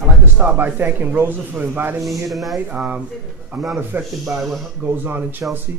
I'd like to start by thanking Rosa for inviting me here tonight. Um, I'm not affected by what goes on in Chelsea,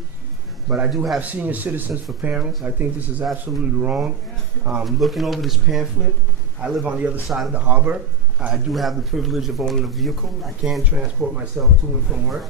but I do have senior citizens for parents. I think this is absolutely wrong. Um, looking over this pamphlet, I live on the other side of the harbor. I do have the privilege of owning a vehicle. I can transport myself to and from work.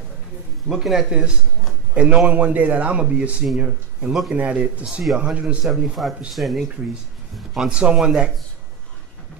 Looking at this and knowing one day that I'm going to be a senior and looking at it to see a 175% increase on someone that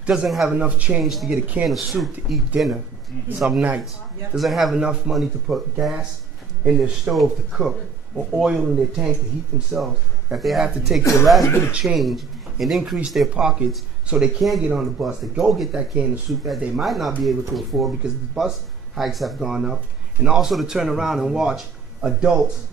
doesn't have enough change to get a can of soup to eat dinner some nights, doesn't have enough money to put gas in their stove to cook or oil in their tank to heat themselves, that they have to take the last bit of change and increase their pockets so they can get on the bus to go get that can of soup that they might not be able to afford because the bus hikes have gone up, and also to turn around and watch adults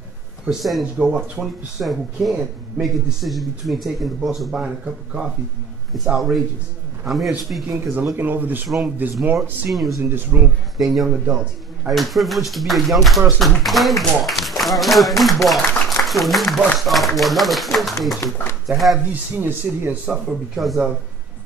percentage go up. 20% who can make a decision between taking the bus or buying a cup of coffee. It's outrageous. I'm here speaking because I'm looking over this room. There's more seniors in this room than young adults. I am privileged to be a young person who can walk two or three blocks to a new bus stop or another train station. To have these seniors sit here and suffer because of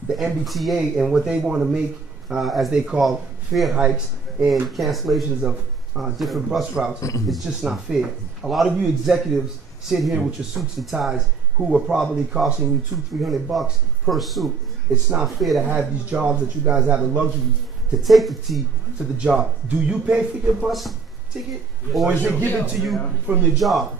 the MBTA and what they want to make, uh, as they call fare hikes and cancellations of uh, different bus routes, it's just not fair. A lot of you executives sit here with your suits and ties who are probably costing you two, three hundred bucks per suit it's not fair to have these jobs that you guys have the luxury to take the T to the job. Do you pay for your bus ticket? Yes, or is it given to you from your job?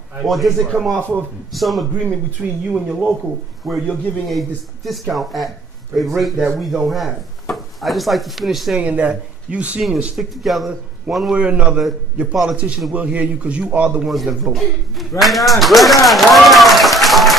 Or does it come off of some agreement between you and your local where you're giving a dis- discount at a rate that we don't have? I just like to finish saying that you seniors stick together one way or another. Your politicians will hear you because you are the ones that vote. Right on, right on, right on.